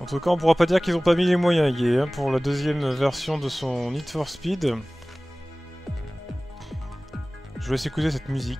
En tout cas, on pourra pas dire qu'ils ont pas mis les moyens, Guy, hein, pour la deuxième version de son Need for Speed. Je vous laisse écouter cette musique.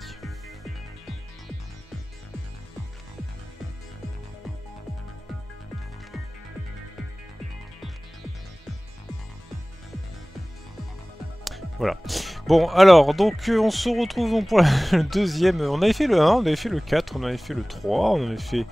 Voilà. Bon, alors, donc euh, on se retrouve pour le deuxième. On avait fait le 1, on avait fait le 4, on avait fait le 3, on avait fait...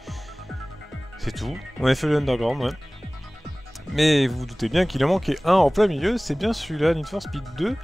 C'est tout. On avait fait le Underground, ouais. Mais vous vous doutez bien qu'il en manquait un en plein milieu, c'est bien celui-là, Need for Speed 2.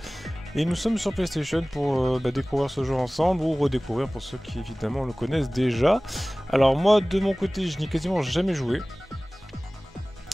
Et nous sommes sur PlayStation pour euh, bah, découvrir ce jeu ensemble, ou redécouvrir pour ceux qui évidemment le connaissent déjà. Alors moi, de mon côté, je n'y ai quasiment jamais joué.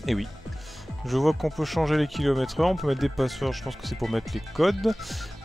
Et oui, je vois qu'on peut changer les kilomètres on peut mettre des passwords, je pense que c'est pour mettre les codes.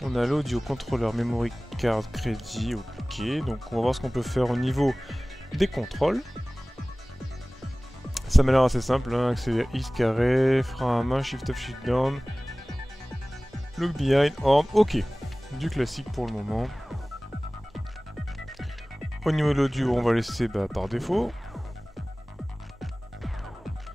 On a l'audio contrôleur memory card crédit, ok. Donc on va voir ce qu'on peut faire au niveau des contrôles. Ça m'a l'air assez simple, hein. accélérer X carré, frein à main, shift up, shift down, look behind, horn, ok. Du classique pour le moment. Au niveau de l'audio, on va laisser bah, par défaut.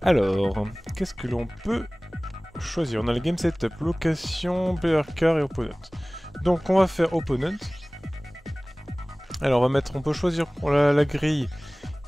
Alors, qu'est-ce que l'on peut choisir? On a le game setup, location, player car et opponent. Donc on va faire opponent. Alors on va mettre, on peut choisir pour la, grille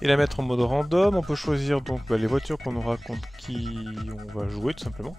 et la mettre en mode random. On peut choisir donc bah, les voitures qu'on aura contre qui on va jouer tout simplement.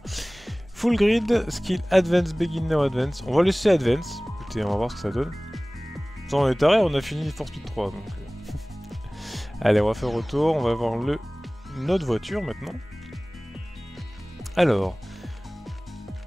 Full grid, skill advance, beginner advance. On va laisser advance. Écoutez, on va voir ce que ça donne. On est taré, on a fini for Speed 3 donc. Euh. Allez, on va faire retour, on va voir le notre voiture maintenant. Alors,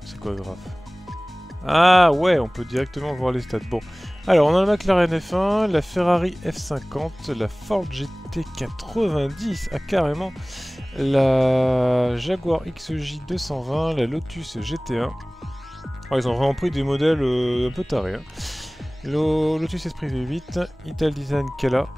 c'est quoi le graphe Ah ouais, on peut directement voir les stats. Bon, alors on a la McLaren F1, la Ferrari F50, la Ford GT90, ah carrément, la Jaguar XJ 220, la Lotus GT1. ils ont vraiment pris des modèles euh, un peu tarés. Hein. Lotus Esprit V8, Ital Design Kala,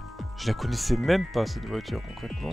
je la connaissais même pas cette voiture concrètement.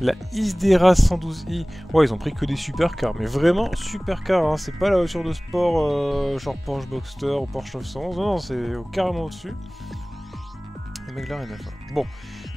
La Isdera 112i. Ouais, ils ont pris que des supercars, mais vraiment supercars. Hein. C'est pas la voiture de sport euh, genre Porsche Boxster ou Porsche 911. Non, non, c'est carrément au-dessus. Et McLaren F1. Bon,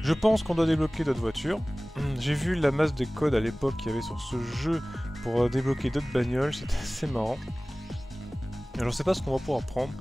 je pense qu'on doit débloquer d'autres voitures. J'ai vu la masse de codes à l'époque qu'il y avait sur ce jeu pour euh, débloquer d'autres bagnoles. C'était assez marrant. Alors, je sais pas ce qu'on va pouvoir prendre.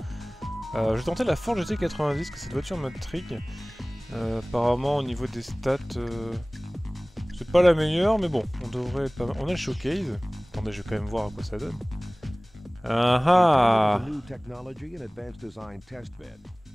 Euh, je vais tenter la Ford GT90, que cette voiture m'intrigue. Apparemment, au niveau des stats, c'est pas la meilleure, mais bon, on devrait pas. On a le showcase. Attendez, je vais quand même voir à quoi ça donne. Ah ah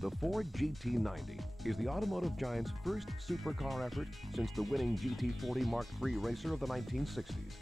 The Ford GT90 is the automotive giant's first supercar effort since the winning GT40 Mark III racer of the 1960s.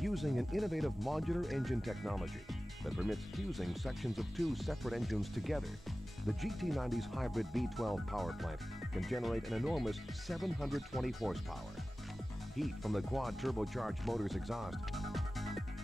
Using an innovative modular engine technology that permits fusing sections of two separate engines together, the GT90's hybrid V12 power plant can generate an enormous 720 horsepower.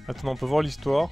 Maintenant, on peut voir l'histoire.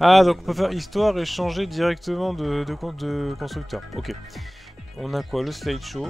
Ah, donc on peut faire histoire et changer directement de, de, de constructeur. Ok. On a quoi? Le slideshow.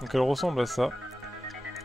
Donc elle ressemble à ça.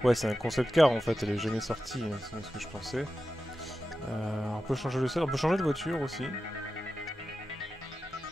Ouais, c'est un concept car en fait, elle est jamais sortie, hein, c'est ce que je pensais. Euh, on peut changer sol, on peut changer de voiture aussi.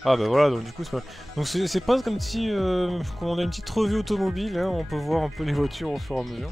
Ah bah voilà, donc du coup c'est pas... Donc c'est pas comme si euh, on a une petite revue automobile, hein, on peut voir un peu les voitures au fur et à mesure.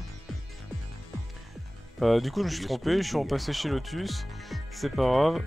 Euh, du coup je me suis trompé, je suis repassé chez Lotus, c'est pas grave.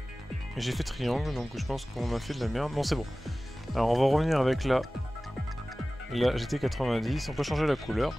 J'ai fait triangle, donc je pense qu'on a fait de la merde. Bon c'est bon. Alors on va revenir avec la, la GT90, on peut changer la couleur.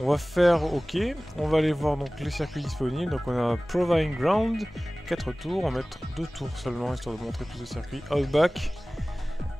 On va faire OK. On va aller voir donc les circuits disponibles. Donc on a Provine Ground, 4 tours. On va mettre 2 tours seulement histoire de montrer plus de circuits. Outback.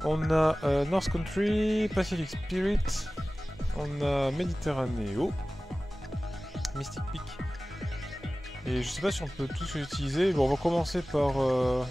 On a euh, North Country, Pacific Spirit. On a Méditerranéo. Mystic Peak. Et je sais pas si on peut tous utiliser. Bon, on va commencer par... Euh...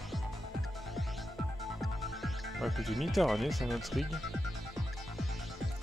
Ouais, plutôt Méditerranée, ça m'intrigue.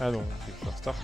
Ah non, on va start.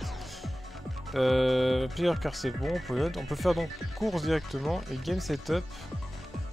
Euh, player car c'est bon, on peut, faire donc course directement et game setup.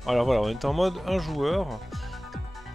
Alors voilà, on est en mode un joueur.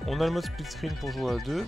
On a le mode split screen pour jouer à deux.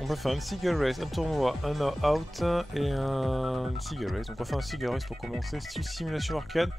On peut faire un single race, un tournoi, un out et un single race. On va faire un single race pour commencer, style simulation arcade.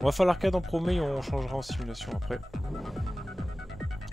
On va faire l'arcade en premier et on changera en simulation après.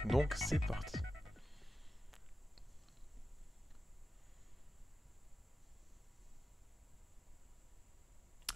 Donc c'est parti.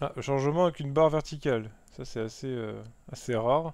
Ah, changement avec une barre verticale. Ça c'est assez, euh, assez rare.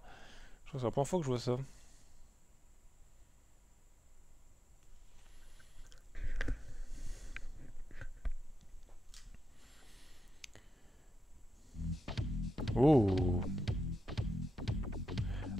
Je crois que c'est la première fois que je vois ça. Oh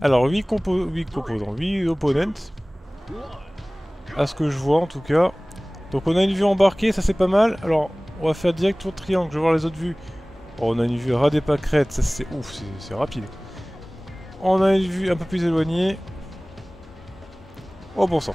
Alors 8, compo 8 composants, 8 opponents. À ce que je vois en tout cas. Donc on a une vue embarquée, ça c'est pas mal. Alors on va faire direct tour triangle, je vais voir les autres vues. Oh, on a une vue ras ça c'est ouf, c'est rapide. On a une vue un peu plus éloignée. Oh bon sang.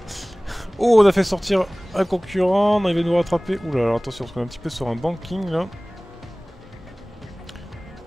Oh, on a fait sortir un concurrent, on arrive à nous rattraper. Ouh attention, on est un petit peu sur un banking là.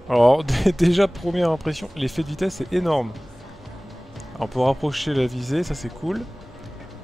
Alors, déjà, première impression, l'effet de vitesse est énorme. on peut rapprocher la visée, ça c'est cool.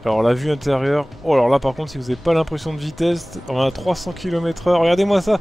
Alors, la vue intérieure... Oh, alors là, par contre, si vous n'avez pas l'impression de vitesse, on a 300 km h regardez-moi ça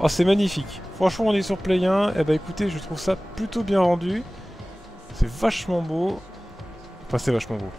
Oh, c'est magnifique. Franchement, on est sur Play 1. Et eh bah écoutez, je trouve ça plutôt bien rendu. C'est vachement beau. Enfin, c'est vachement beau.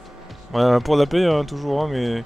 Ouais, pour la Play 1, toujours, hein, mais...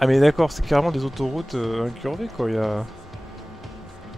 Ah mais d'accord, c'est carrément des autoroutes euh, incurvées, quoi. Il y a...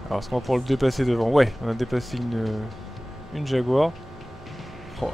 Alors, est-ce qu'on va pouvoir le dépasser devant? Ouais, on a dépassé une, une Jaguar. Oh,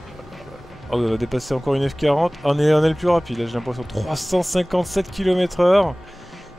oh, on a dépassé encore une F40. On est, on est le plus rapide, là, j'ai l'impression. 357 km h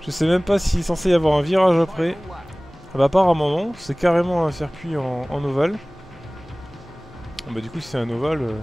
Je sais même pas s'il est censé y avoir un virage après. Ah bah apparemment non, c'est carrément un circuit en, ovale. Ah bah du coup si c'est un ovale, euh,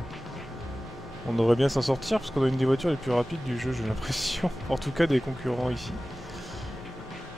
on devrait bien s'en sortir parce qu'on a une des voitures les plus rapides du jeu j'ai l'impression. en tout cas des concurrents ici.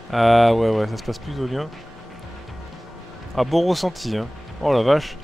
Ah ouais ouais, ça se passe plutôt bien. Ah, bon ressenti, hein. Oh la vache.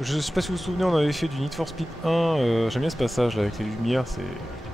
Je sais pas si vous vous souvenez, on avait fait du Need for Speed 1. Euh, j'aime bien ce passage là avec les lumières, c'est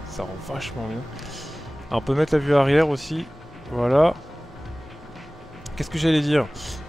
ça rend vachement bien. on peut mettre la vue arrière aussi. Voilà. Qu'est-ce que j'allais dire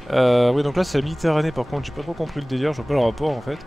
euh, Oui, donc là c'est la Méditerranée par contre, j'ai pas trop compris le délire, je vois pas le rapport en fait.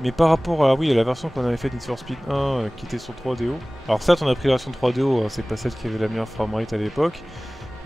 Mais par rapport à, oui, à la version qu'on avait faite Need for Speed 1 euh, qui était sur 3DO. Alors certes on a pris la version 3DO, hein, c'est pas celle qui avait la meilleure framerate à l'époque.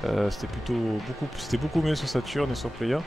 Euh, c'était plutôt beaucoup, c'était beaucoup mieux sur Saturn et sur Player.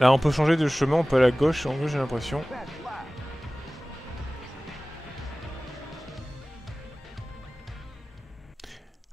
Là, on peut changer de chemin, on peut aller à gauche, en gauche, j'ai l'impression.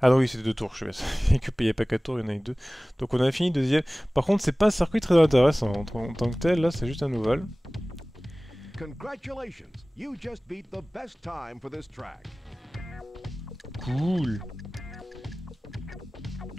Ah non oui c'était deux tours, je sais il n'y a pas quatre tours, il y en a eu deux. Donc on a fini deuxième. Par contre c'est pas un circuit très intéressant en, en tant que tel, là c'est juste un ovale. Cool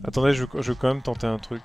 Attendez, je, je, veux quand même tenter un truc.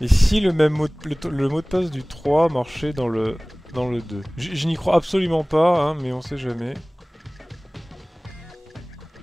Et si le même mot de, le, mot de passe du 3 marchait dans le, dans le 2 Je n'y crois absolument pas, hein, mais on sait jamais.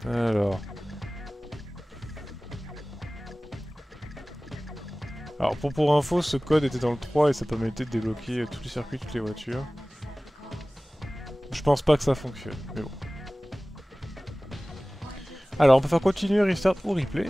Alors... Alors pour, info, ce code était dans le 3 et ça permettait de débloquer tous les circuits, toutes les voitures. Je pense pas que ça fonctionne, mais bon. Alors on peut faire continuer, restart ou replay.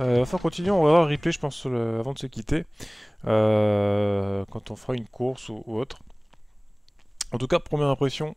Euh, continuer, on va voir replay je pense avant de se quitter. Euh, quand on fera une course ou, autre. En tout cas, première impression,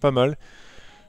pas mal.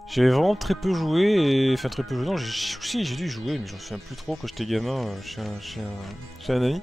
J'avais vraiment très peu joué, et... enfin très peu joué, non, si j'ai dû jouer, mais j'en souviens plus trop quand j'étais gamin euh, chez, un, chez, un, chez, un, ami.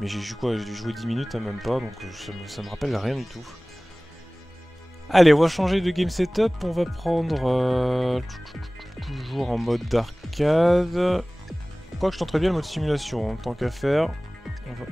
Mais j'ai joué quoi? J'ai dû jouer 10 minutes, hein, même pas, donc euh, ça me, me rappelle rien du tout. Allez, on va changer de game setup, on va prendre... Euh, toujours en mode d'arcade. Quoique je tenterais bien le mode simulation, en hein, tant qu'à faire. On va...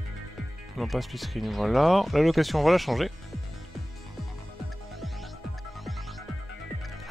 Non, pas split screen, voilà. La location, on va la changer.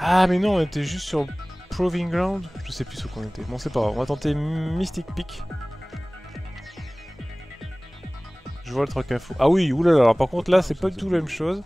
Ah, mais non, on était juste sur Proving Ground. Je sais plus où qu'on était. Bon, c'est pas grave. On va tenter Mystic Peak. Je vois le truc à fou. Ah oui, oulala. Par contre, là, c'est pas du tout la même chose.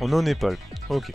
On est au Népal. Ok.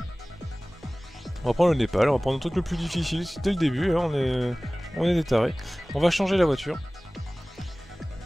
On va prendre le Népal, on va prendre le truc le plus difficile, c'était le début, hein, on est on est des tarés. On va changer la voiture.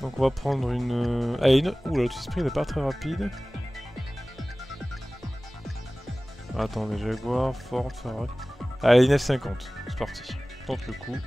Donc on va prendre une... Euh, allez, une... Ouh, l'auto-esprit n'est pas très rapide. Attendez, Jaguar, Ford, Ferrari... Allez, une F50, c'est parti. Tente le coup.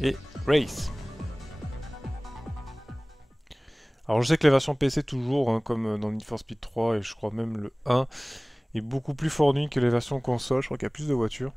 Et race alors je sais que la version PC toujours, hein, comme dans Need for Speed 3 et je crois même le 1, est beaucoup plus fourni que les versions console, je crois qu'il y a plus de voitures.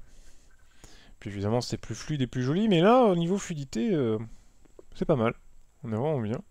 Puis évidemment c'est plus fluide et plus joli, mais là au niveau fluidité, euh, c'est pas mal. On est vraiment bien.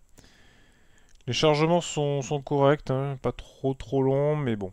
Les chargements sont, sont corrects, hein, pas trop trop longs, mais bon.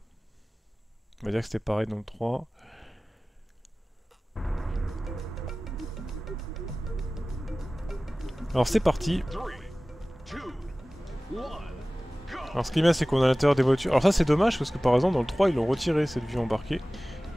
On va dire que c'était pareil dans le 3. Alors c'est parti. Alors ce qui est bien c'est qu'on a à l'intérieur des voitures. Alors ça c'est dommage parce que par exemple dans le 3 ils l'ont retiré cette vue embarquée.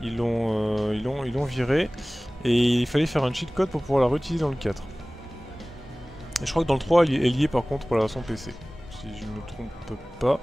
Ils l'ont euh, ils l'ont ils l'ont viré et il fallait faire un cheat code pour pouvoir la réutiliser dans le 4. Et je crois que dans le 3 elle est liée par contre la version PC. Si je ne me trompe pas.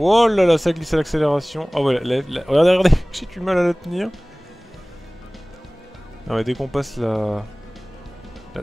Oh là là ça glisse à l'accélération. Ah ouais, regardez, regardez, j'ai du mal à la tenir. Ah ouais, dès qu'on passe la...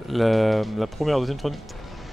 La, la, première, deuxième, troisième...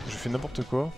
Je fais n'importe quoi.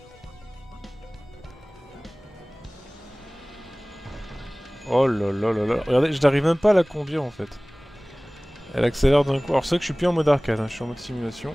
Oh là là là là. Regardez, je n'arrive même pas à la conduire en fait. Elle accélère d'un coup. Alors c'est vrai que je suis plus en mode arcade, hein, je suis en mode simulation.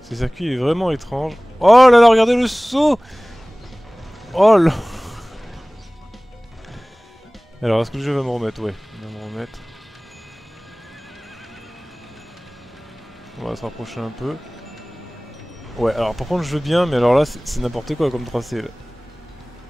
Ce circuit est vraiment étrange. Oh là là, regardez le saut Oh là Alors, est-ce que le jeu va me remettre? Ouais, il va me remettre. On va se rapprocher un peu. Ouais, alors par contre je veux bien, mais alors là c'est n'importe quoi comme tracé. Là.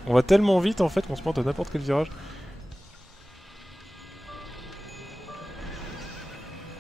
On va tellement vite en fait qu'on se plante à n'importe quel virage.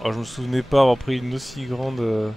Oh, je me souvenais pas avoir pris une aussi grande... Euh,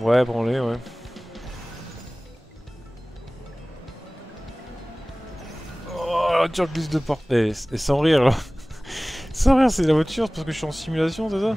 ouais, branlée, ouais. Voiture glisse de porte. Et, sans rire là. sans rire, c'est la voiture parce que je suis en simulation, c'est ça?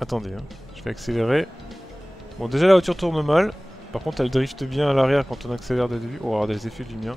Attendez, hein. je vais accélérer. Bon, déjà la voiture tourne mal. Par contre, elle drift bien à l'arrière quand on accélère dès le début. Oh, regardez les effets du mien.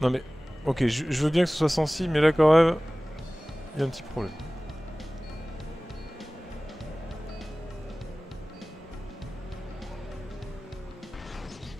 Non mais... Ok, je, veux bien que ce soit sensible, mais là quand même... Il y a un petit problème.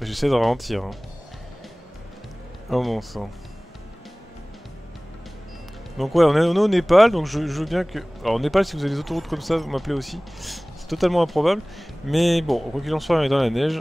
J'essaie de ralentir. Hein. Oh mon sang. Donc ouais, on est, au Népal, donc je, veux bien que... Alors Népal, si vous avez des autoroutes comme ça, vous m'appelez aussi. C'est totalement improbable. Mais bon, quoi qu'il en soit, on est dans la neige.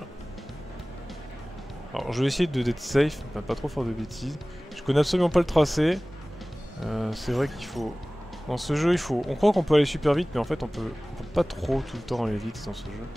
Alors je vais essayer d'être safe, pas trop faire de bêtises. Je connais absolument pas le tracé. Euh, c'est vrai qu'il faut... Dans ce jeu, il faut... On croit qu'on peut aller super vite, mais en fait, on peut... on peut pas trop tout le temps aller vite dans ce jeu.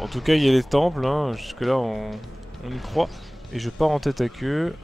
En tout cas, il y a les temples, hein. jusque là, on... y croit. Et je pars en tête à queue.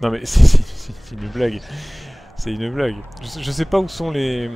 Non mais c'est une blague. C'est une blague. Je, sais pas où sont les...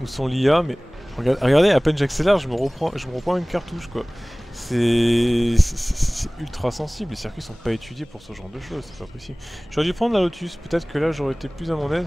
Où sont l'IA, mais... Regardez, à peine j'accélère, je me reprends je me reprends une cartouche quoi. C'est ultra sensible, les circuits sont pas étudiés pour ce genre de choses, c'est pas possible. J'aurais dû prendre la Lotus, peut-être que là j'aurais été plus à mon aise.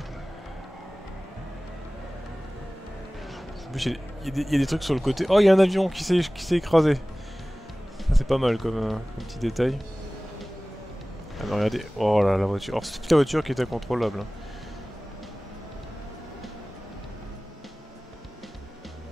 Il y, a des trucs sur le côté. Oh, il y a un avion qui s'est écrasé. C'est pas mal comme, euh, petit détail. Ah regardez. Oh là, la voiture. C'est toute la voiture qui est incontrôlable. Hein.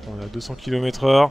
On a 200 km/h.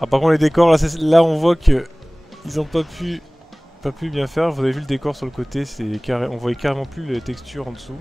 Ah, par contre, les décors, là, là on voit que ils ont pas pu, pas pu bien faire. Vous avez vu le décor sur le côté, c'est carré... on voyait carrément plus les textures en dessous.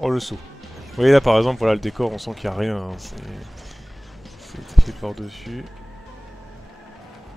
Oh le saut. Vous voyez là par exemple, voilà le décor, on sent qu'il n'y a rien. Hein, c'est fait par-dessus.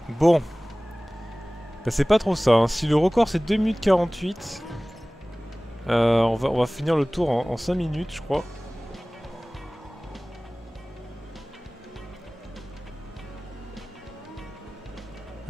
Bon. Bah, c'est pas trop ça. Hein. Si le record c'est 2 minutes 48, euh, on, va, on va finir le tour en, 5 minutes je crois.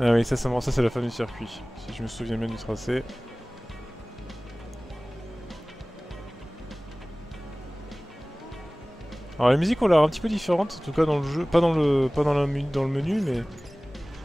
Ah oui, ça, c'est la fin du circuit, si je me souviens bien du tracé. Alors les musiques ont l'air un petit peu différentes, en tout cas dans le jeu, pas dans le pas dans, la, dans le menu, mais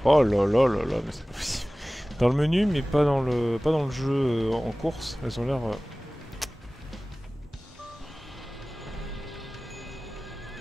oh là là là là, mais c'est pas possible. Dans le menu, mais pas dans le pas dans le jeu euh, en course. Elles ont l'air. Euh,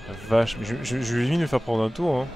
la vache, mais je, je, je vais me faire prendre un tour. Hein.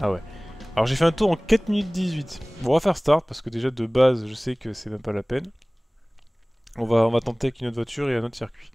Ah ouais. Alors j'ai fait un tour en 4 minutes 18. Bon, on va faire start parce que déjà de base, je sais que c'est même pas la peine. On va, on va tenter avec une autre voiture et un autre circuit.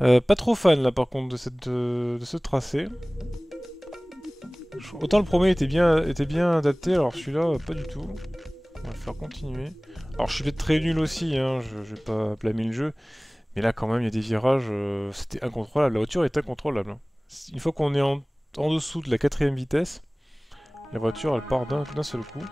Euh, pas trop fan là par contre de, cette, de, ce tracé. Autant le premier était bien, était bien adapté, alors celui-là pas du tout. On va le faire continuer. Alors je suis peut-être très nul aussi, hein, je, je vais pas blâmer le jeu. Mais là, quand même, il y a des virages, euh, c'était incontrôlable. La voiture est incontrôlable. Hein. Une fois qu'on est en, dessous de la quatrième vitesse, la voiture, elle part d'un seul coup.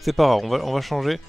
C'est pas grave, on va, on changer.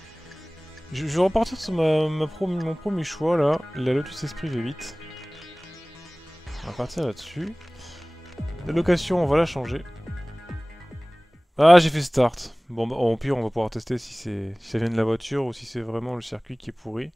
Je, vais repartir sur mon premier choix, là. La Lotus Esprit V8. On va partir là-dessus. La location, on va la changer. Ah, j'ai fait start. Bon, bah, au pire, on va pouvoir tester si, si ça vient de la voiture ou si c'est vraiment le circuit qui est pourri.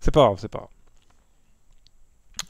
C'est pas grave, c'est pas grave.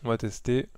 On va tester.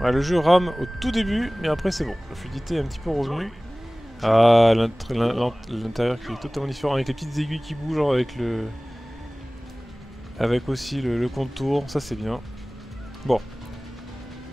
Le jeu rame au tout début, mais après c'est bon. La fluidité est un petit peu revenue. Ah, l'intérieur qui est totalement différent, avec les petites aiguilles qui bougent, avec le... Avec aussi le, contour, ça c'est bien. Bon.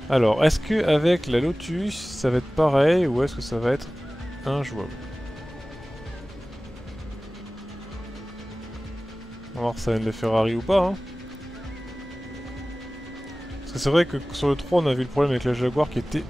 Alors, est-ce que avec la Lotus, ça va être pareil, ou est-ce que ça va être injouable? On va voir si ça vient de la Ferrari ou pas, hein. Que c'est vrai que sur le 3, on a vu le problème avec la Jaguar qui était...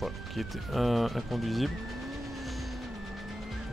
Voilà, qui était inconduisible.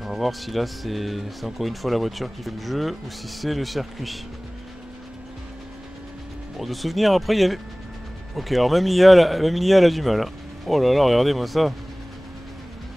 On va voir si là c'est encore une fois la voiture qui fait le jeu ou si c'est le circuit. Bon, de souvenir, après il y avait... Ok, alors même l'IA, même a du mal. Hein. Oh là là, regardez-moi ça.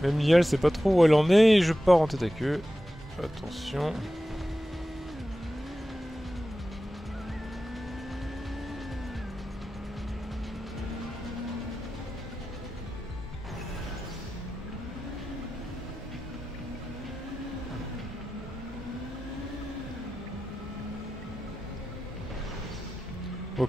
Même l'IA, elle sait pas trop où elle en est et je pars en tête à queue. Attention.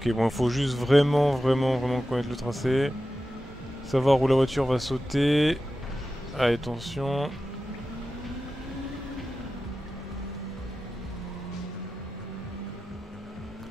Ok, bon, il faut juste vraiment, vraiment, vraiment connaître le tracé. Savoir où la voiture va sauter. Allez, attention.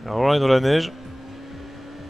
Alors là, on est dans la neige.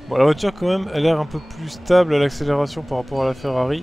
Bon, la voiture, quand même, elle a l'air un peu plus stable à l'accélération par rapport à la Ferrari.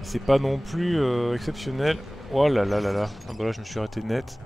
C'est pas non plus euh, exceptionnel. Oh là là là là. Ah bah là, je me suis arrêté net.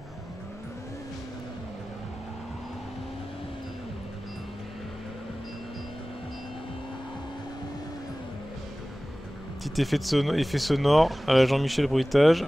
Effet, sonore à la Jean-Michel Bruitage.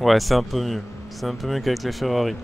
ouais, c'est un peu mieux. C'est un peu mieux qu'avec les Ferrari.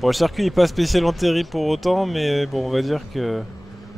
Bon, le circuit est pas spécialement terrible pour autant, mais bon, on va dire que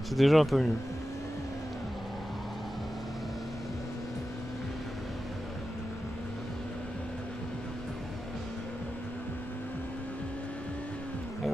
c'est déjà un peu mieux.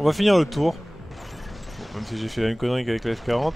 On va finir le tour. même si j'ai fait la même connerie qu'avec la F40.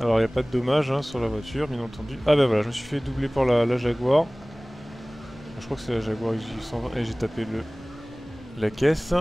Alors il n'y a pas de dommage hein, sur la voiture, bien entendu. Ah bah voilà, je me suis fait doubler par la, Jaguar. Je crois que c'est la Jaguar X120 et j'ai tapé le la caisse.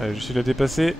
Allez, je suis la dépasser.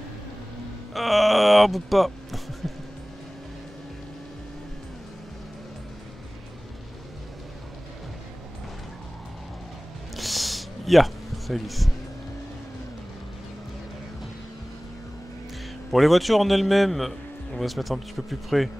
Ah, on pas Ya, ça glisse. Pour les voitures en elles-mêmes, on va se mettre un petit peu plus près,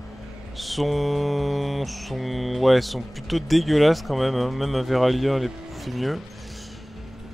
sont, sont, ouais, sont plutôt dégueulasses quand même. Hein. Même un Veralien les fait mieux.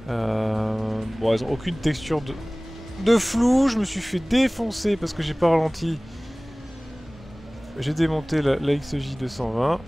Euh, bon, elles ont aucune texture de, de flou. Je me suis fait défoncer parce que j'ai pas ralenti. J'ai démonté la, la XJ220.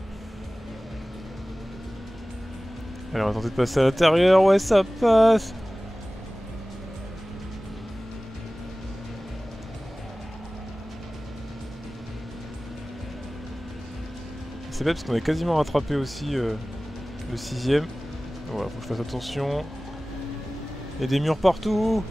Allez, on va tenter de passer à l'intérieur. Ouais, ça passe. C'est bête parce qu'on a quasiment rattrapé aussi euh, le sixième. Voilà, faut que je fasse attention. Il y a des murs partout.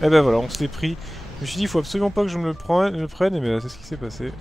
Et eh ben voilà, on s'est pris. Je me suis dit, il faut absolument pas que je me le prenne, le prenne et ben c'est ce qui s'est passé.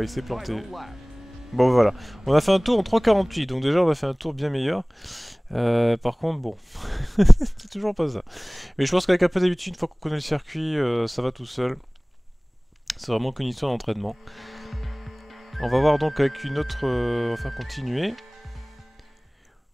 Bah il s'est planté. Bon voilà. On a fait un tour en 3.48, donc déjà on a fait un tour bien meilleur. Euh, par contre, bon, c'est toujours pas ça. Mais je pense qu'avec un peu d'habitude, une fois qu'on connaît le circuit, euh, ça va tout seul. C'est vraiment qu'une histoire d'entraînement. On va voir donc avec une autre... Euh, enfin, continuer.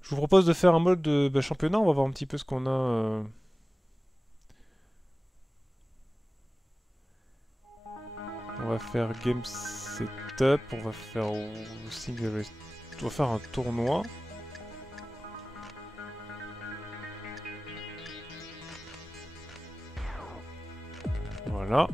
Je vous propose de faire un mode de bah, championnat. On va voir un petit peu ce qu'on a... On va faire game setup. On va faire single... On va faire un tournoi. Voilà.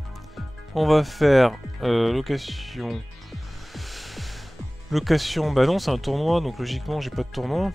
On va faire euh, location. Location, bah non, c'est un tournoi, donc logiquement, j'ai pas de tournoi.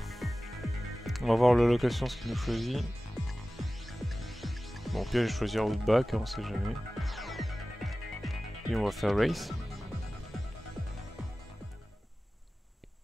On va voir la location, ce qu'il nous choisit. Bon, puis je vais choisir Outback, hein, on sait jamais. Et on va faire Race.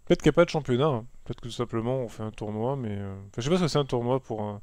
Peut-être qu'il n'y a pas de championnat. Hein. Peut-être que tout simplement on fait un tournoi, mais... Euh... Enfin, je sais pas si c'est un tournoi pour un...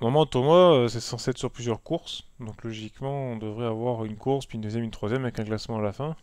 Normalement, un tournoi, euh, c'est censé être sur plusieurs courses. Donc logiquement, on devrait avoir une course, puis une deuxième, une troisième, avec un classement à la fin.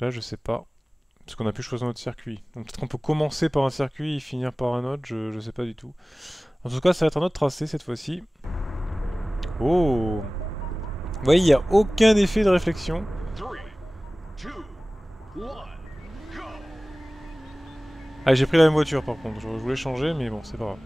Là, je sais pas. Parce qu'on a pu choisir notre circuit. Donc peut-être qu'on peut commencer par un circuit et finir par un autre, je, je sais pas du tout. En tout cas, ça va être un autre tracé cette fois-ci. Oh Vous voyez, il n'y a aucun effet de réflexion. Ah, j'ai pris la même voiture par contre. Je voulais changer, mais bon, c'est pas grave.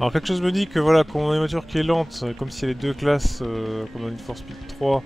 Alors quelque chose me dit que voilà, quand on a une voiture qui est lente, comme si elle est deux classes, euh, comme dans Need for Speed 3,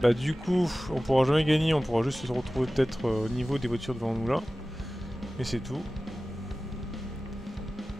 bah du coup, on pourra jamais gagner, on pourra juste se retrouver peut-être euh, au niveau des voitures devant nous là. Mais c'est tout.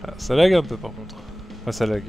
Ah, ça lag un peu par contre. Enfin ça lag.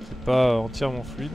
C'est pas entièrement fluide.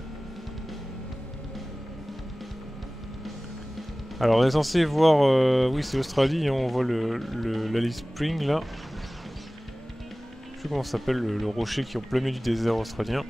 Alors on est censé voir... Euh, oui c'est l'Australie, hein, on voit le, le, Spring là. Je sais comment s'appelle, le, rocher qui est au plein milieu du désert australien.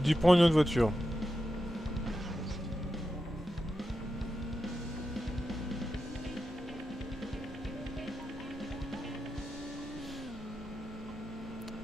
Dû prendre une autre voiture.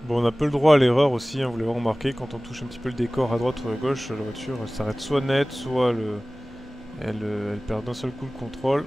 Bon, on a peu le droit à l'erreur aussi, hein, vous l'avez remarqué, quand on touche un petit peu le décor à droite ou à gauche, la voiture s'arrête soit net, soit le... elle, euh, elle perd d'un seul coup le contrôle.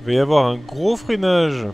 Il va y avoir un gros freinage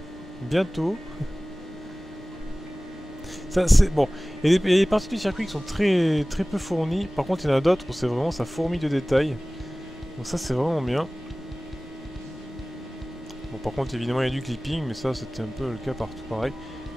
bientôt. Bon. Il y, des, parties du circuit qui sont très, très peu fournies. Par contre, il y en a d'autres où c'est vraiment ça fourmille de détails. Donc ça, c'est vraiment bien. Bon, par contre, évidemment, il y a du clipping, mais ça, c'était un peu le cas partout pareil.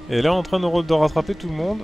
Et là, on est en train de, de rattraper tout le monde.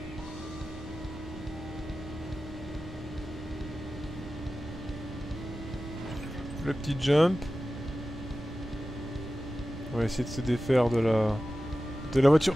Le petit jump. On va essayer de se défaire de la, de la voiture.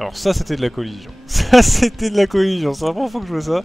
Alors ça, c'était de la collision. Ça, c'était de la collision. C'est la première fois que je vois ça.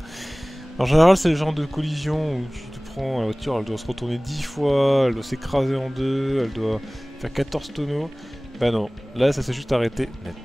En général, c'est le genre de collision où tu la voiture elle doit se retourner 10 fois, elle doit s'écraser en deux, elle doit faire 14 tonneaux. Bah non, là ça s'est juste arrêté net.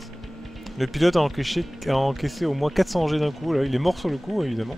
Le pilote a encaissé, a encaissé au moins 400 G d'un coup, là il est mort sur le coup évidemment.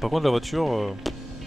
Par contre la voiture, euh,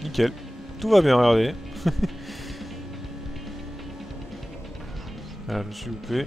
nickel. Tout va bien, regardez. ah, je me suis loupé.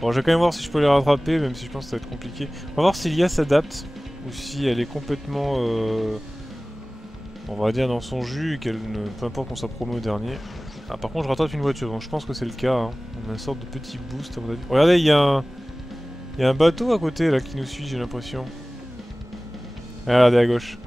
Bon, je vais quand même voir si je peux les rattraper, même si je pense que ça va être compliqué. On va voir si l'IA s'adapte, ou si elle est complètement... Euh, on va dire dans son jus, qu'elle ne... peu importe qu'on soit promo au dernier. Ah par contre je rattrape une voiture, donc je pense que c'est le cas. Hein. On a une sorte de petit boost à mon avis. Regardez, il y a un... Il y a un bateau à côté là qui nous suit, j'ai l'impression. Regardez à gauche.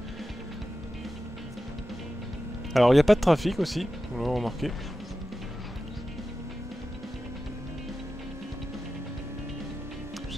Alors il n'y a pas de trafic aussi, on l'a remarqué.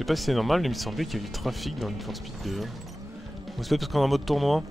Sais pas si c'est normal, mais il me semblait qu'il y avait du trafic dans une Speed 2. Hein. c'est peut-être parce qu'on est en mode tournoi.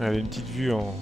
Allez, une petite vue en,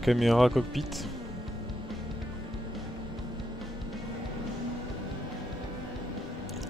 caméra cockpit.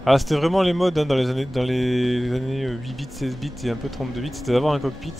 Ah, c'était vraiment les modes hein, dans les années dans les années 8 bits, 16 bits et un peu 32 bits, c'était d'avoir un cockpit.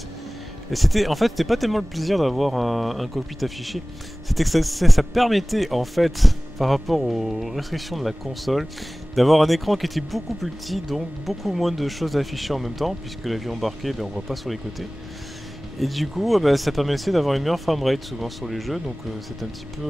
Et c'était, en fait, c'était pas tellement le plaisir d'avoir un, cockpit affiché, c'était que ça, permettait, en fait, par rapport aux restrictions de la console, d'avoir un écran qui était beaucoup plus petit, donc beaucoup moins de choses affichées en même temps, puisque la vue embarquée, ben, on voit pas sur les côtés. Et du coup, euh, bah, ça permettait d'avoir une meilleure framerate souvent sur les jeux, donc euh, c'est un petit peu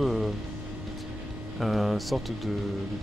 euh, une sorte de,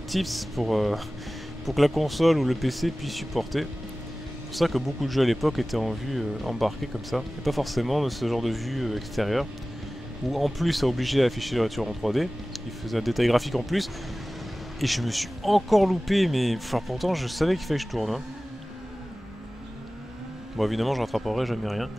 tips pour, pour que la console ou le PC puisse supporter. Pour ça que beaucoup de jeux à l'époque étaient en vue embarquée comme ça, et pas forcément ce genre de vue extérieure, où en plus ça obligeait à afficher la voiture en 3D, il faisait un détail graphique en plus, et je me suis encore loupé, mais pourtant je savais qu'il fallait que je tourne. Hein. Bon évidemment je rattraperai jamais rien.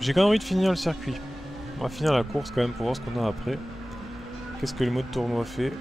J'ai quand même envie de finir le circuit. On va finir la course quand même pour voir ce qu'on a après. Qu'est-ce que le mode tournoi fait?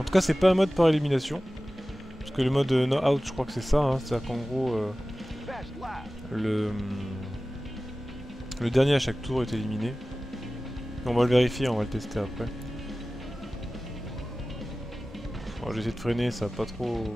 En tout cas, c'est pas un mode par élimination. Parce que le mode no out, je crois que c'est ça. Hein. C'est-à-dire qu'en gros, euh, le, le dernier à chaque tour est éliminé. On va le vérifier, on va le tester après. Bon, J'essaie de freiner, ça va pas trop...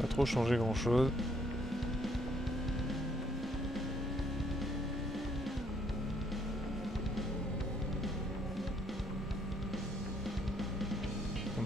Pas trop changer grand chose.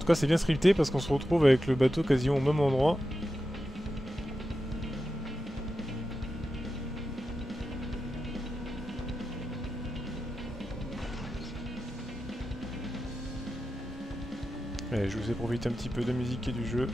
Tout cas, c'est bien scripté parce qu'on se retrouve avec le bateau quasiment au même endroit. Allez, je vous ai profité un petit peu de musique et du jeu.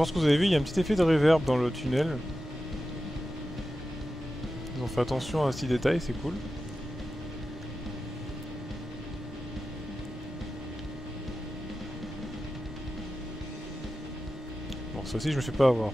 Pense que vous avez vu, il y a un petit effet de reverb dans le tunnel. Ils ont fait attention à ces détails, c'est cool. Bon, ça aussi je me fais pas avoir.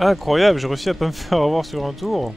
Incroyable, j'ai réussi à pas me faire avoir sur un tour.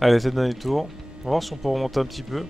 Allez, c'est le dernier tour. On va voir si on peut remonter un petit peu.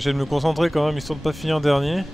J'essaie de me concentrer quand même, histoire de pas finir dernier.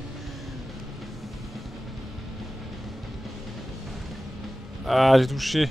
Ah, j'ai touché.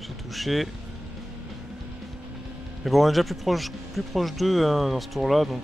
J'ai touché. Mais bon, on est déjà plus proche, plus proche d'eux hein, dans ce tour-là, donc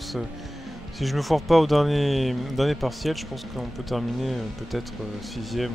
si je me foire pas au dernier, dernier partiel, je pense qu'on peut terminer euh, peut-être 6ème, euh,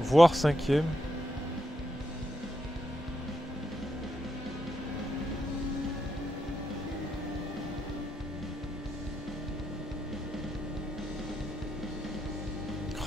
voire 5ème.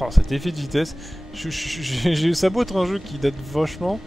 Oh, cet effet de vitesse. J'ai ça beau être un jeu qui date vachement,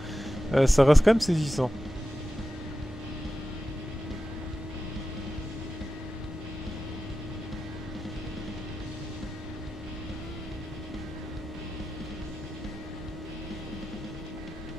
euh, ça reste quand même saisissant.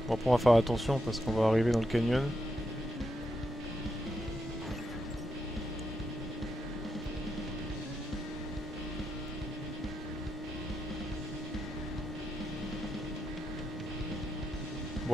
Bon, après on va faire attention parce qu'on va arriver dans le canyon.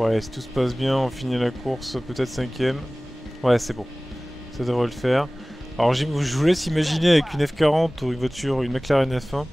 Ouais, si tout se passe bien, on finit la course peut-être cinquième. Ouais, c'est bon. Ça devrait le faire. Alors je vous laisse imaginer avec une F40 ou une voiture, une McLaren F1.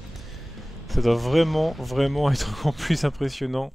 Ça doit vraiment, vraiment être encore plus impressionnant.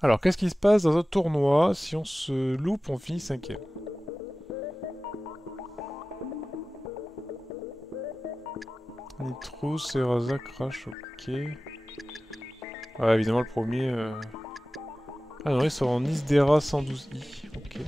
Alors, qu'est-ce qui se passe dans un tournoi Si on se loupe, on finit cinquième? Nitro, Serasa, Crash, ok. Ouais, évidemment, le premier... Euh, Ah non, ils sont en Isdera 112i. Ok.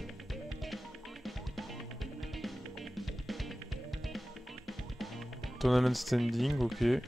Tournament standing, ok.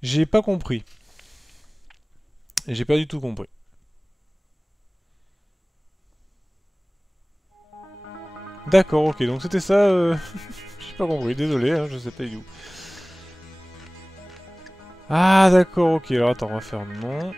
J'ai pas compris. J'ai pas du tout compris. D'accord, ok, donc c'était ça. Euh... J'ai pas compris, désolé, hein, je sais pas du tout. Ah d'accord, ok, alors attends, on va faire non.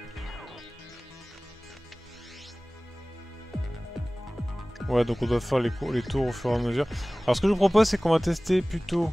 Ouais, donc on doit faire les, les tours au fur et à mesure. Alors ce que je vous propose, c'est qu'on va tester plutôt...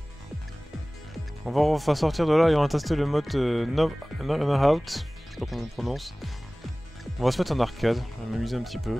On va sortir de là et on va tester le mode euh, no, Out. Je sais pas comment on prononce. On va se mettre en arcade, on va m'amuser un petit peu.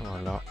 Voilà.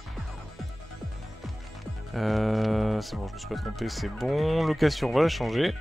Euh, c'est bon, je me suis pas trompé, c'est bon. Location, on va la changer.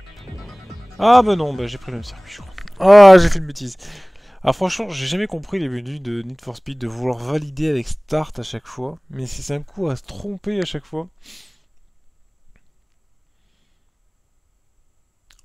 Ah bah non, bah j'ai pris le même circuit, je crois. Ah, j'ai fait une bêtise. Ah franchement, j'ai jamais compris les menus de Need for Speed, de vouloir valider avec Start à chaque fois. Mais c'est un coup à se tromper à chaque fois.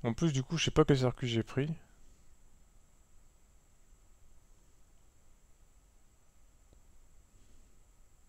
En plus, du coup, je sais pas quel circuit j'ai pris.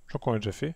Je crois qu'on l'a déjà fait.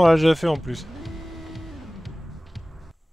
On l'a déjà fait en plus.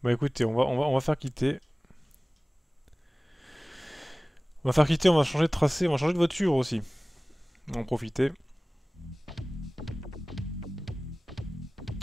Bah écoutez, on va, on va, on va faire quitter. On va faire quitter, on va changer de tracé, on va changer de voiture aussi. On va en profiter.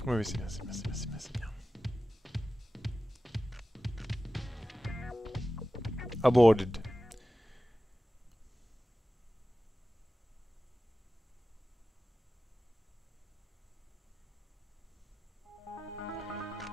Oui, oui, c'est bien, c'est bien, c'est bien, c'est bien, bien. Aborted.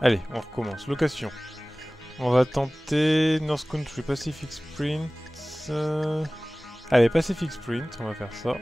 Allez, on recommence. Location. On va tenter North Country Pacific Sprint. Euh, allez, Pacific Sprint, on va faire ça.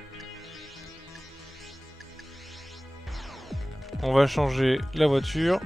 On va changer la voiture.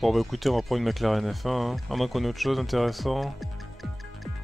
Bon bah écoutez, on va prendre une McLaren F1, hein. à moins qu'on ait autre chose d'intéressant.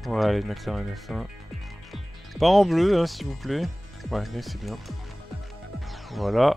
Ouais, allez, une McLaren F1. Pas en bleu, hein, s'il vous plaît. Ouais, c'est bien. Voilà.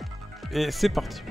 Et c'est parti.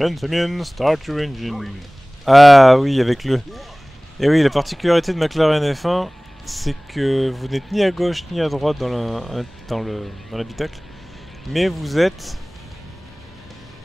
Gentlemen, start your engine. Ah oui, avec le... Et oui, la particularité de McLaren F1, c'est que vous n'êtes ni à gauche ni à droite dans l'habitacle, dans mais vous êtes...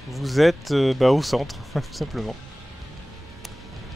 Vous êtes euh, bah, au centre, tout simplement.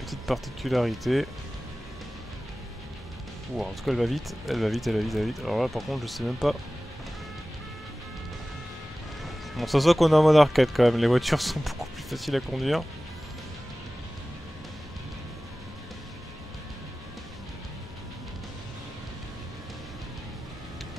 Petite particularité. Ouh, en tout cas, elle va vite, elle va vite, elle va vite, elle va vite. Alors là, par contre, je sais même pas Bon, ça soit qu'on est en mode arcade quand même, les voitures sont beaucoup plus faciles à conduire.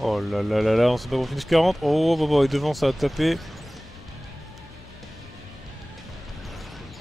Oh là là là là, on s'est pas pour finir 40. Oh, bah, bah, et devant ça a tapé.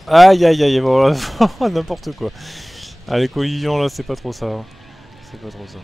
Aïe aïe aïe, voilà, n'importe quoi. Ah, les collisions là, c'est pas trop ça. Hein. C'est pas trop ça.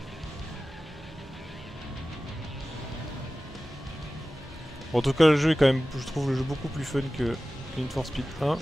en tout cas, le jeu est quand même, je trouve le jeu beaucoup plus fun que Need for Speed 1.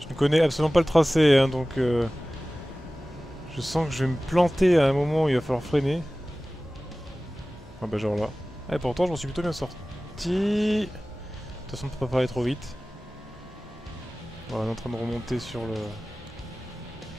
Je ne connais absolument pas le tracé, hein, donc euh, je sens que je vais me planter à un moment où il va falloir freiner. Ah bah genre là. Et eh, pourtant, je m'en suis plutôt bien sorti. De toute façon, on peut pas parler trop vite. Voilà, on est en train de remonter sur le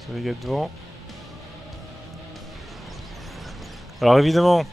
sur les gars devant. Alors évidemment,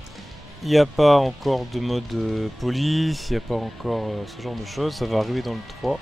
il n'y a pas encore de mode euh, police, il n'y a pas encore euh, ce genre de choses, ça va arriver dans le 3.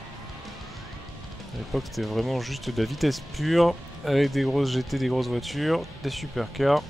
À l'époque c'était vraiment juste de la vitesse pure, avec des grosses GT, des grosses voitures, des supercars,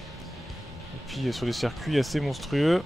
et puis sur des circuits assez monstrueux.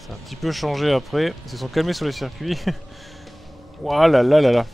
Ça a un petit peu changé après, ils se sont calmés sur les circuits. Voilà là là là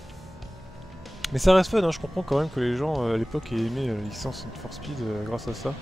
Mais ça reste fun, hein. je comprends quand même que les gens euh, à l'époque aient aimé la licence Need for Speed grâce à ça.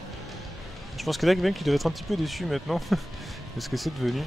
Je pense que là, même qui doit être un petit peu déçu maintenant de ce que c'est devenu.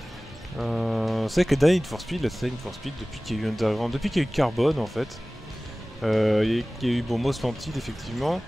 Euh, c'est que Need for Speed, la série for Speed, depuis qu'il y a eu Underground, depuis qu'il y a eu Carbone en fait, euh, il y, a- eu bon Most Wanted effectivement.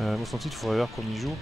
Euh, Most Wanted, voir qu'on y joue.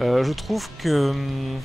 Euh, je trouve que hum,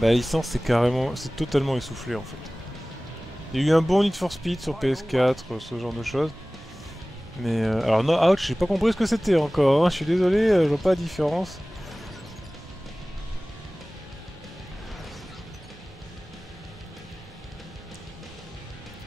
bah, la licence c'est carrément, c'est totalement essoufflé en fait. Il y a eu un bon Need for Speed sur PS4, euh, ce genre de choses. Mais euh, alors no ouch, j'ai pas compris ce que c'était encore. hein, Je suis désolé, euh, je vois pas la différence.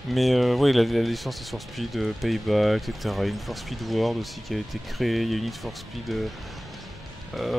Mais euh, oui, la, licence Need for Speed, euh, Payback, etc. Il y a Need for Speed World aussi qui a été créé. Il y a eu Need for Speed. euh,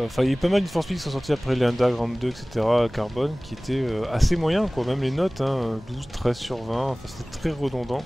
Enfin, il y a eu pas mal de for Speed qui sont sortis après les Underground 2, etc. Carbone, qui étaient assez moyens, quoi. Même les notes, hein, 12, 13 sur 20. Enfin, c'était très redondant.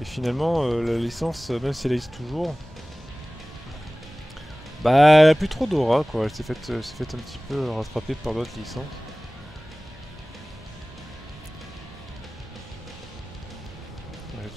Et finalement, la licence, même si elle existe toujours, bah, elle a plus trop d'aura, quoi. Elle s'est faite un petit peu rattraper par d'autres licences.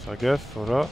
Faire gaffe, voilà.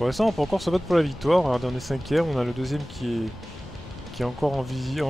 Pour l'instant, on peut encore se battre pour la victoire. Regardez, on est cinquième, on a le deuxième qui est, qui est encore en, visu.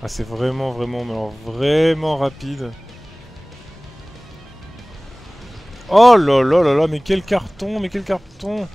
Ah, c'est vraiment, vraiment, mais vraiment rapide. Oh là là là là, mais quel carton, mais quel carton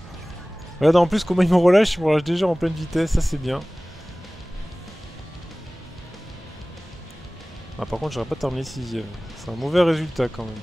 Regarde, en plus, comment il me relâche, il me relâche déjà en pleine vitesse, ça c'est bien. Ah, par contre, j'aurais pas terminé sixième. C'est un mauvais résultat quand même.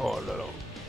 Oh là là.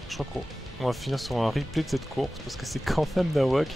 Je crois qu'on on va finir sur un replay de cette course parce que c'est quand même nawak.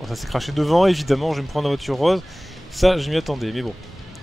Bon, ça s'est craché devant, évidemment, je vais me prendre la voiture rose. Ça, je m'y attendais, mais bon.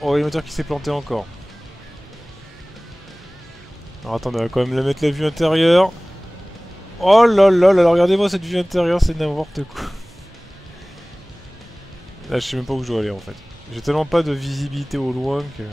Oh, il va me dire qu'il s'est planté encore. Alors attendez, on va quand même la mettre la vue intérieure. Oh là là là regardez-moi cette vue intérieure, c'est n'importe quoi. Là, je sais même pas où je dois aller en fait. J'ai tellement pas de visibilité au loin que...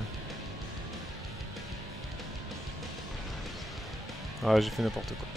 Ah, j'ai fait n'importe quoi.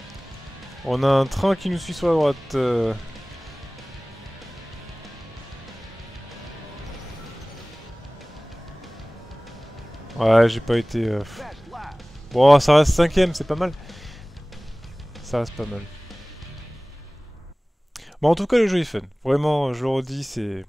On a un train qui nous suit sur la droite. euh. Ouais, j'ai pas été... euh. Bon, ça reste cinquième, c'est pas mal. Ça reste pas mal. Bon, en tout cas, le jeu est fun. Vraiment, je le redis, c'est...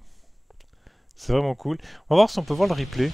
C'est vraiment cool. On va voir si on peut voir le replay.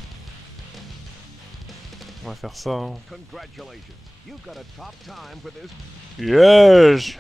On va faire ça. hein. Congratulations. You got a top time for this. Yes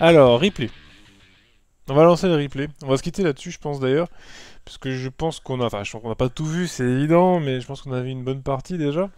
Alors, replay. On va lancer le replay. On va se quitter là-dessus, je pense d'ailleurs. Parce que je pense qu'on a... Enfin, je pense qu'on n'a pas tout vu, c'est évident, mais je pense qu'on a vu une bonne partie déjà.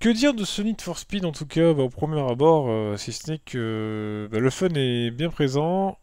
Que dire de ce Need for Speed en tout cas bah, au premier abord, euh, si ce n'est que bah, le fun est bien présent.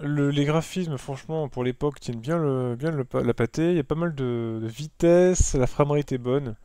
Le- les graphismes, franchement, pour l'époque, tiennent bien, le, bien le la pâtée. Il y a pas mal de, vitesse, la framerate est bonne.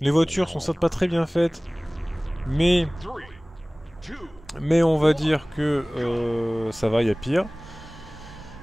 Les voitures sont certes pas très bien faites, mais on va dire que euh, ça va, il y a pire.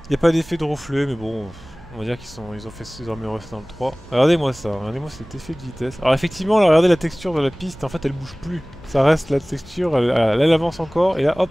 Il n'y a pas d'effet de reflet, mais bon, on va dire qu'ils ils ont fait ils ont dans le 3. Regardez-moi ça, regardez-moi cet effet de vitesse. Alors effectivement, là, regardez la texture de la piste, en fait elle bouge plus. Ça reste la texture, elle, elle- avance encore, et là hop,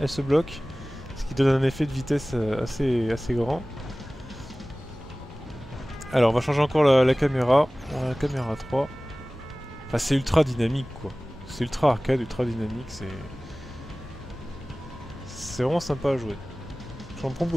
elle se bloque. Ce qui donne un effet de vitesse euh, assez, assez grand. Alors on va changer encore la, caméra. On a la caméra 3. Enfin c'est ultra dynamique quoi. C'est ultra arcade, ultra dynamique, c'est... C'est vraiment sympa à jouer.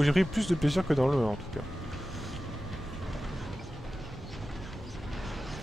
J'ai pris plus de plaisir que dans le 1 en tout cas.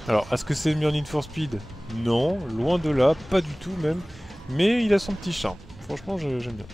Alors, est-ce que c'est le meilleur Need for Speed? Non, loin de là, pas du tout même. Mais il a son petit charme. Franchement, j'aime bien.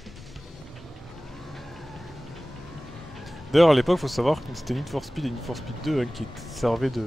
D'ailleurs, à l'époque, faut savoir que c'était Need for Speed et Need for Speed 2 hein, qui servaient de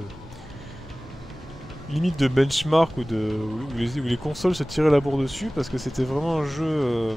limite de benchmark ou de où les, consoles se tiraient la bourre dessus parce que c'était vraiment un jeu euh,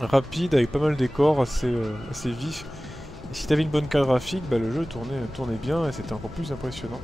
rapide avec pas mal d'écorts assez, euh, assez vifs. Et si t'avais une bonne carte graphique, bah, le jeu tournait bien et c'était encore plus impressionnant.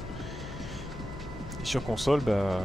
Et sur console, bah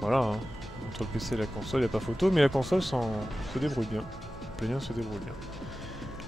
voilà, hein. entre le PC et la console, y a pas photo, mais la console se débrouille bien. Le plaignant se débrouille bien.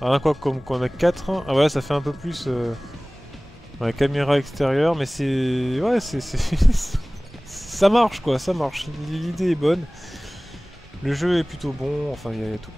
Ah, quoi, comme qu'on a 4, ah ouais, ça fait un peu plus euh, la caméra extérieure, mais c'est. Ouais, c'est. ça marche quoi, ça marche. L'idée est bonne. Le jeu est plutôt bon, enfin, il y, y a tout.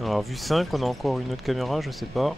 Alors, vue 5, on a encore une autre caméra, je sais pas.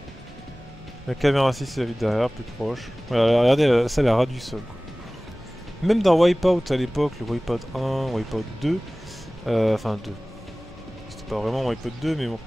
La caméra 6 c'est la vite derrière, plus proche. Regardez, euh, ça la ras du sol. quoi. Même dans Wipeout à l'époque, le Wipeout 1, Wipeout 2, euh, enfin 2. C'était pas vraiment Wipeout 2, mais bon.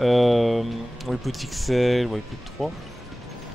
Euh, Wipeout XL, Wipeout 3.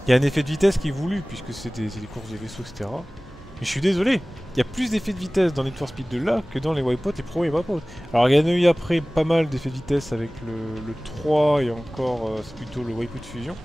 Il y a un effet de vitesse qui est voulu, puisque c'est des, courses de vaisseaux, etc. Mais je suis désolé, il y a plus d'effets de vitesse dans Need for Speed 2 là que dans les Wipeout et Pro et Wipeout. Alors il y en a eu après pas mal d'effets de vitesse avec le, le 3 et encore euh, c'est plutôt le Wipeout Fusion.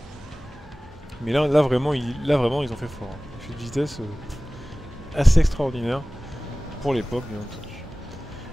Mais là, là, vraiment, ils, là vraiment ils ont fait fort. hein. Effet de vitesse euh, assez extraordinaire pour l'époque bien entendu.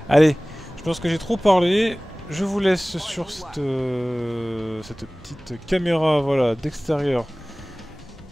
Allez, je pense que j'ai trop parlé. Je vous laisse sur cette, euh, cette petite caméra voilà, d'extérieur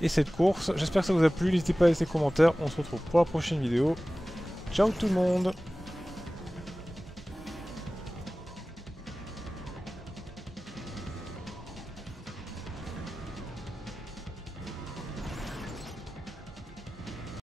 et cette course. J'espère que ça vous a plu. N'hésitez pas à laisser des commentaires. On se retrouve pour la prochaine vidéo. Ciao tout le monde